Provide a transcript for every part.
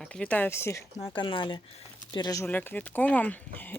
Так, вітаю всіх на каналі Пірожуля Квіткова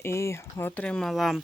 і отримала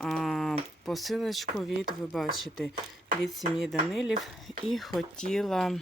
а, посилочку від, ви бачите, від сім'ї Данилів і хотіла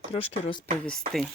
трошки розповісти.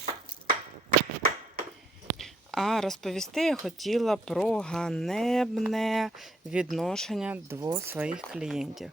А розповісти я хотіла про ганебне відношення до своїх клієнтів.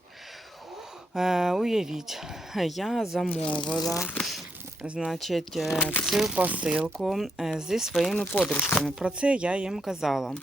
Е, уявіть, я замовила значить, е, цю посилку е, зі своїми подружками. Про це я їм казала.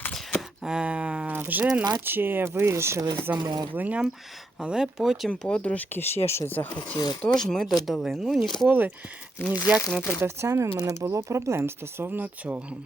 Е, Вже наче вирішили з замовленням, але потім подружки ще щось захотіли. Тож ми додали. Ну, ніколи ні з якими продавцями не було проблем стосовно цього.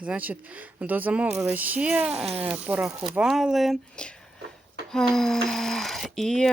Значить, дозамовили ще, порахували. І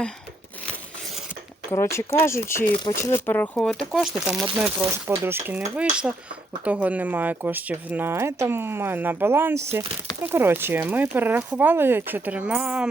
Коротше кажучи, почали перераховувати кошти. Там одної подружки не вийшло, у того немає коштів на, етому, на балансі. Ну, коротше, ми перерахували чотирма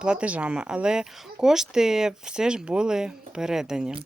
платежами, але кошти все ж були передані.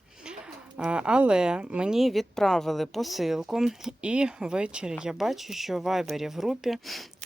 Але мені відправили посилку, і ввечері я бачу, що в Вайбері в групі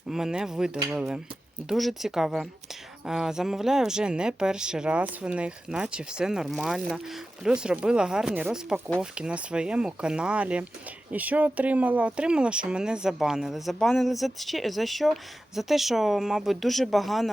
мене видалили. Дуже цікаво. А, Замовляю вже не перший раз в них, наче все нормально. Плюс робила гарні розпаковки на своєму каналі. І що отримала? Отримала, що мене забанили. Забанили за, що? За те, що, мабуть, дуже багато,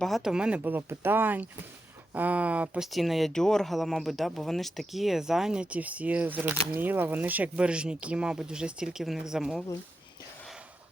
багато в мене було питань. Постійно я дергала, мабуть, да, бо вони ж такі зайняті, всі зрозуміла. Вони ж як бережники, мабуть, вже стільки в них замовлень.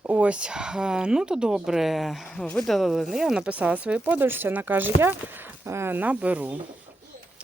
Ось, е, ну то добре, видалили. Я написала своїй подружці, вона каже, я е, наберу.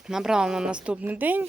Набрала на наступний день,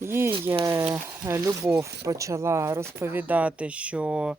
їй е, любов почала розповідати, що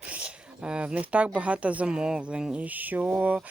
в них так багато замовлень, і що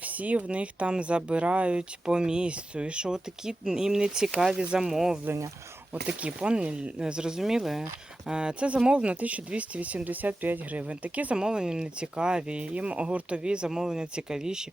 всі в них там забирають по місцю, і що такі їм не цікаві замовлення. Отакі, поняли, зрозуміли? Е, Це замовлення 1285 гривень. Такі замовлення не цікаві, їм гуртові замовлення цікавіші.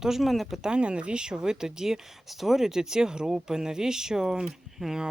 Тож в мене питання, навіщо ви тоді створюєте ці групи? Навіщо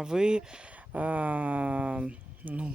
ви е, ну,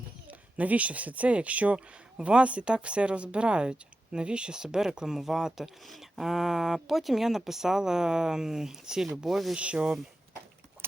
навіщо все це, якщо вас і так все розбирають? Навіщо себе рекламувати? Потім я написала цій любові, що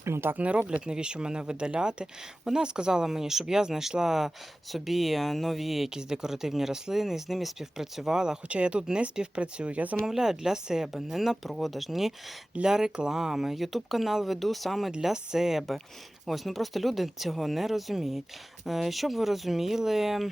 ну так не роблять, навіщо мене видаляти. Вона сказала мені, щоб я знайшла собі нові якісь декоративні рослини, з ними співпрацювала. Хоча я тут не співпрацюю, я замовляю для себе, не на продаж, ні для реклами. Ютуб канал веду саме для себе. Ось, ну просто люди цього не розуміють. Е, Щоб ви розуміли, е,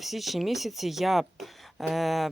в січні місяці я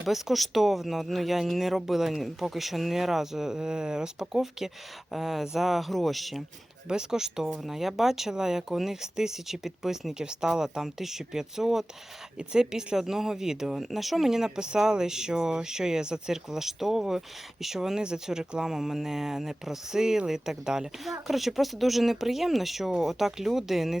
безкоштовно, ну я не робила поки що ні разу е, розпаковки е, за гроші. Безкоштовно. Я бачила, як у них з тисячі підписників стало там 1500, і це після одного відео. На що мені написали, що, що я за цирк влаштовую, і що вони за цю рекламу мене не просили і так далі. Коротше, просто дуже неприємно, що отак люди не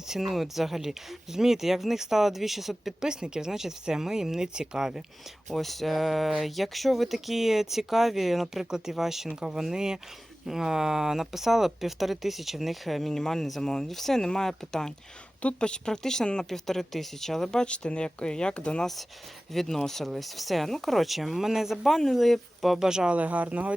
цінують взагалі. Розумієте, як в них стало 2600 підписників, значить все, ми їм не цікаві. Ось, е, якщо ви такі цікаві, наприклад, Іващенко, вони написали півтори тисячі в них е, мінімальне замовлення. Все, немає питань. Тут практично на півтори тисячі, але бачите, ну, як, як до нас відносились. Все, ну коротше, мене забанили, побажали гарного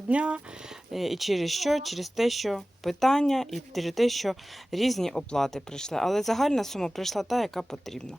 дня. Е, І через що? Через те, що питання, і через те, що різні оплати прийшли. Але загальна сума прийшла та, яка потрібна.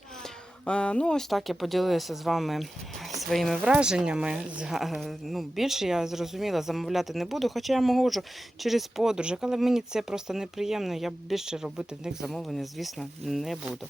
Е, Ну, ось так я поділилася з вами своїми враженнями. Е, Ну, більше я зрозуміла, замовляти не буду, хоча я можу через подружок, але мені це просто неприємно. Я більше робити в них замовлення, звісно, не буду.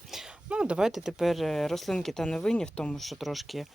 Ну, давайте тепер е, рослинки та новині в тому, що трошки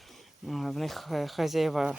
в них хазяїва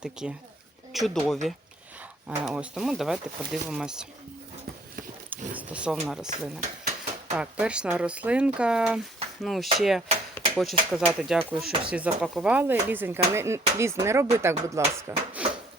такі чудові. Ось тому давайте подивимось стосовно рослини. Так, перша рослинка. Ну, ще хочу сказати дякую, що всі запакували. Лізенька, не, Ліз, не роби так, будь ласка.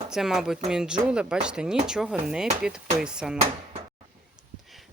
Це, мабуть, мінджули, бачите, нічого не підписано.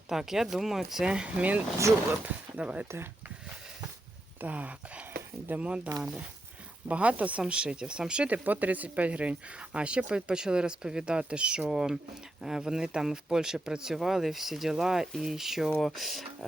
Так, я думаю, це мінджулеп. Давайте. Так, йдемо далі. Багато самшитів. Самшити по 35 гривень. А ще почали розповідати, що е, вони там в Польщі працювали, всі діла, і що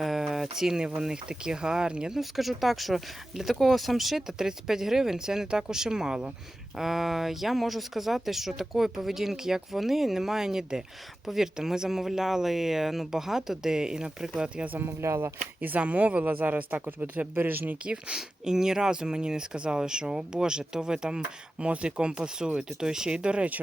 е, ціни в них такі гарні. Ну, скажу так, що для такого самшита 35 гривень це не так уж і мало. Е, я можу сказати, що такої поведінки, як вони, немає ніде. Повірте, ми замовляли ну, багато де, і, наприклад, я замовляла і замовила зараз також бережників, і ні разу мені не сказали, що о Боже, то ви там мозиком пасуєте. То ще і до речі,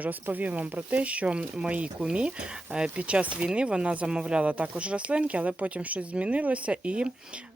розповім вам про те, що моїй кумі е, під час війни вона замовляла також рослинки, але потім щось змінилося, і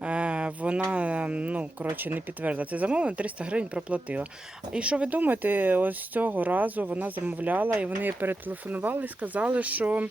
е, вона ну, коротше, не підтвердила це замовлення, 300 гривень проплатила. І що ви думаєте, ось цього разу вона замовляла, і вони її перетелефонували і сказали, що.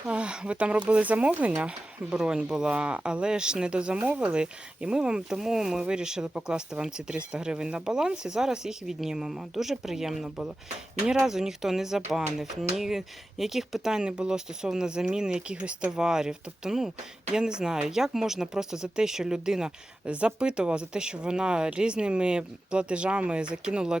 Ви там робили замовлення, бронь була, але ж не дозамовили, і ми вам тому ми вирішили покласти вам ці 300 гривень на баланс і зараз їх віднімемо. Дуже приємно було. Ні разу ніхто не забанив, ні яких питань не було стосовно заміни якихось товарів. Тобто, ну я не знаю, як можна просто за те, що людина запитувала, за те, що вона різними платежами закинула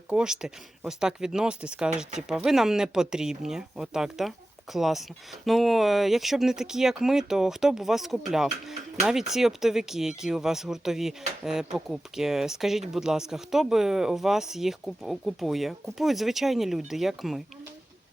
кошти, ось так відноситись, скаже, типа, ви нам не потрібні. Отак, так? Класно. Ну, е, якщо б не такі, як ми, то хто б у вас купляв? Навіть ці оптовики, які у вас гуртові е, покупки. Скажіть, будь ласка, хто би у вас їх куп- купує? Купують звичайні люди, як ми.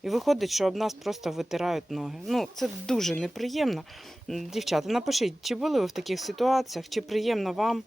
І виходить, що об нас просто витирають ноги. Ну, це дуже неприємно. Дівчата, напишіть, чи були ви в таких ситуаціях, чи приємно вам,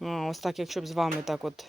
а, ось так, якщо б з вами так от.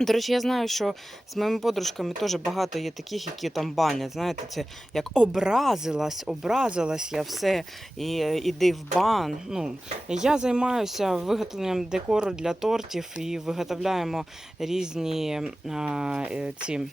До речі, я знаю, що з моїми подружками теж багато є таких, які там банять. Знаєте, це як образилась, образилась я все, і е, іди в бан. Ну, я займаюся виготовленням декору для тортів і виготовляємо різні а, е, ці.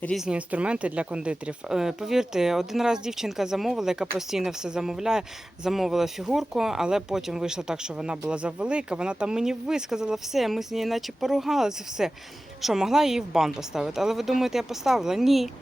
Різні інструменти для кондитерів. Е, Повірте, один раз дівчинка замовила, яка постійно все замовляє, замовила фігурку, але потім вийшло так, що вона була завелика. Вона там мені висказала все, ми з нею наче поругалися, все. Що, могла її в бан поставити. Але ви думаєте, я поставила? Ні.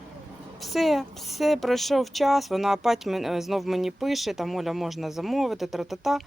Все, все, пройшов час, вона опять е, знов мені пише, там Оля можна замовити, тра-та-та.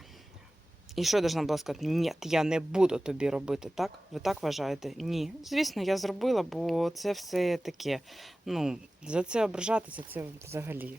І що я должна була сказати? Ні, я не буду тобі робити, так? Ви так вважаєте? Ні. Звісно, я зробила, бо це все таке. Ну, за це ображатися, це взагалі.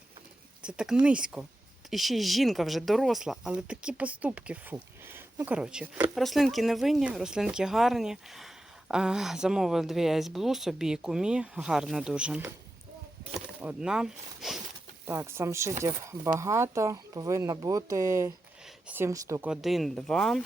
Це так низько. І ще й жінка вже доросла, але такі поступки, фу. Ну, коротше, рослинки не винні, рослинки гарні. Замовила дві айсблу собі і кумі. Гарна дуже. Одна. Так, самшитів багато. Повинно бути 7 штук. Один, два,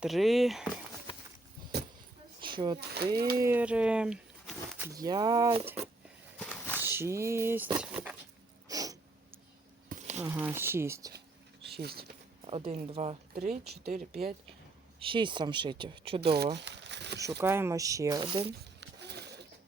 три, чотири, п'ять, шість. Ага, шість. Шість. Один, два, три, чотири, п'ять. Шість самшитів. Чудово. Шукаємо ще один.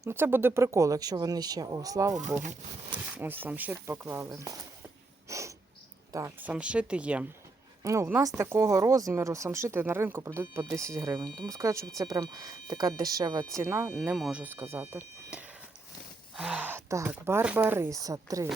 Ну, це буде прикол, якщо вони ще. О, слава Богу. Ось самшит поклали. Так, самшити є. Ну, в нас такого розміру самшити на ринку продають по 10 гривень. Тому сказати, що це прям така дешева ціна, не можу сказати. Так, Барбариса 3.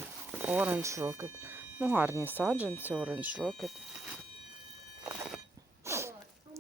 Orange Rocket. Ну, гарні саджанці, Orange Rocket.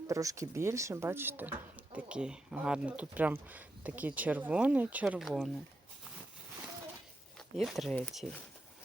Трошки більше, бачите? Такий гарний. Тут прям такий червоний, червоний. І третій.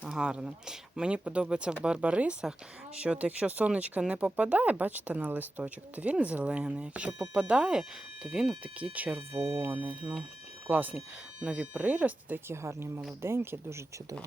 Гарно. Мені подобається в барбарисах, що от якщо сонечко не попадає, бачите, на листочок, то він зелений. Якщо попадає, то він такий червоний. Ну, класні нові прирости, такі гарні, молоденькі, дуже чудові.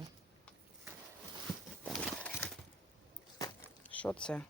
Що це?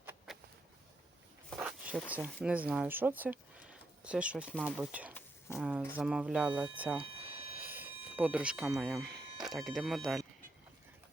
Що це? Не знаю, що це. Це щось, мабуть, е, замовляла ця подружка моя. Так, йдемо далі.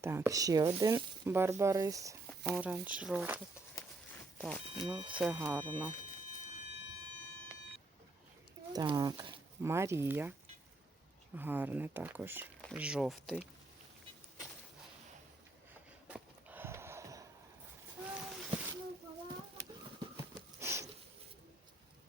Так, ще один барбарис Orange Rocket. Так, ну все гарно. Так, Марія. Гарний також. Жовтий.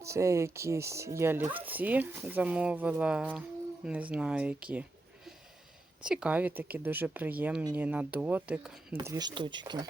Це якісь ялівці замовила, не знаю які. Цікаві такі, дуже приємні на дотик. Дві штучки.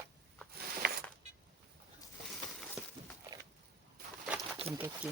Ось такі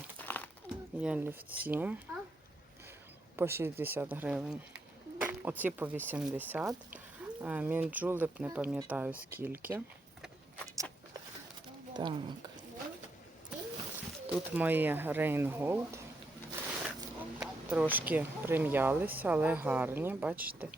ялівці по 60 гривень. Оці по 80. Е, Мінджулеп не пам'ятаю скільки. Так. Тут мої Gold. Трошки прим'ялися, але гарні, бачите,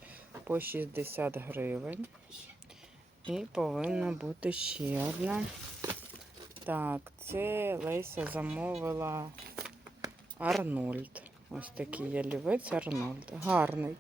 по 60 гривень. І повинна бути ще одна. Так, це Леся замовила Арнольд. Ось такий ялівець Арнольд. Гарний.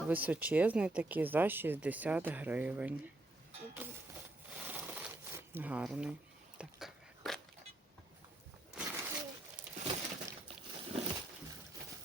Височезний такий за 60 гривень. Гарний. Так.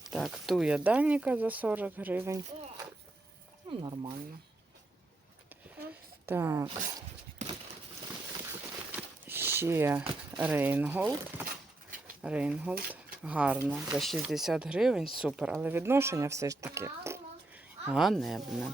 Так, туя Даніка за 40 гривень. Ну, нормально. Так. Ще Рейнголд. Рейнголд. Гарно. За 60 гривень. Супер. Але відношення все ж таки ганебне.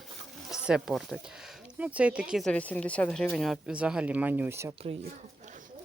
Все портить. Ну, цей такий за 80 гривень взагалі манюся приїхав.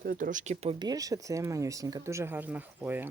Тут трошки побільше, це манюсінька. Дуже гарна хвоя.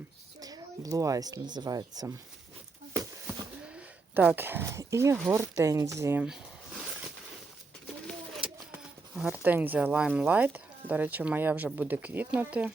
Blue Eyes називається. Так, і гортензії. Гортензія Limelight. До речі, моя вже буде квітнути.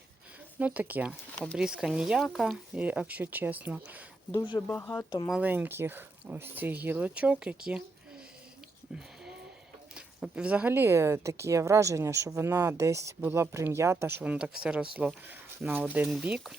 Ну таке, обрізка ніяка, і, якщо чесно. Дуже багато маленьких ось цих гілочок, які. Взагалі таке враження, що вона десь була прим'ята, що воно так все росло на один бік.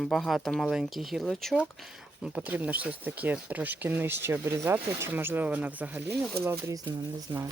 Багато маленьких гілочок. Ну, Потрібно щось таке трошки нижче обрізати, чи можливо вона взагалі не була обрізана, не знаю.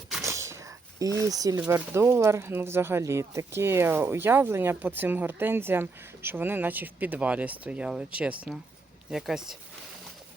І Silver Dollar, ну взагалі, таке уявлення по цим гортензіям, що вони наче в підвалі стояли, чесно. Якась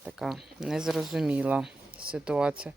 така незрозуміла ситуація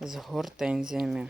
з гортензіями.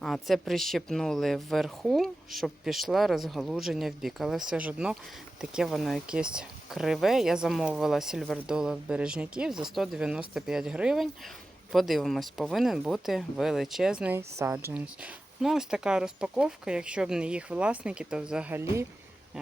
А це прищепнули вверху, щоб пішло розгалуження в бік. Але все ж одно таке воно якесь криве. Я замовила Dollar в бережників за 195 гривень. Подивимось, повинен бути величезний саджанець. Ну, ось така розпаковка. Якщо б не їх власники, то взагалі е,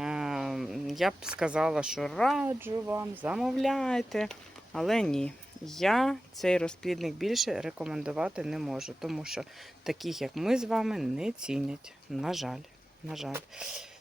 я б сказала, що раджу вам, замовляйте. Але ні, я цей розплідник більше рекомендувати не можу, тому що таких, як ми з вами, не цінять. На жаль, на жаль.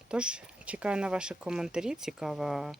Тож, чекаю на ваші коментарі. Цікаво,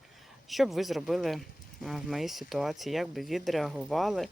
що б ви зробили е, в моїй ситуації, як би відреагували.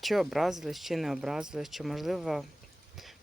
Чи образились, чи не образились, чи, можливо,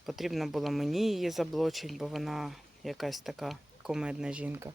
потрібно було мені її заблочити, бо вона якась така комедна жінка.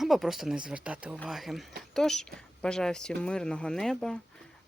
Або просто не звертати уваги. Тож, бажаю всім мирного неба, е,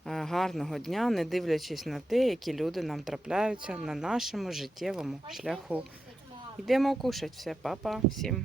гарного дня, не дивлячись на те, які люди нам трапляються на нашому життєвому шляху. Йдемо кушать все, папа, всім.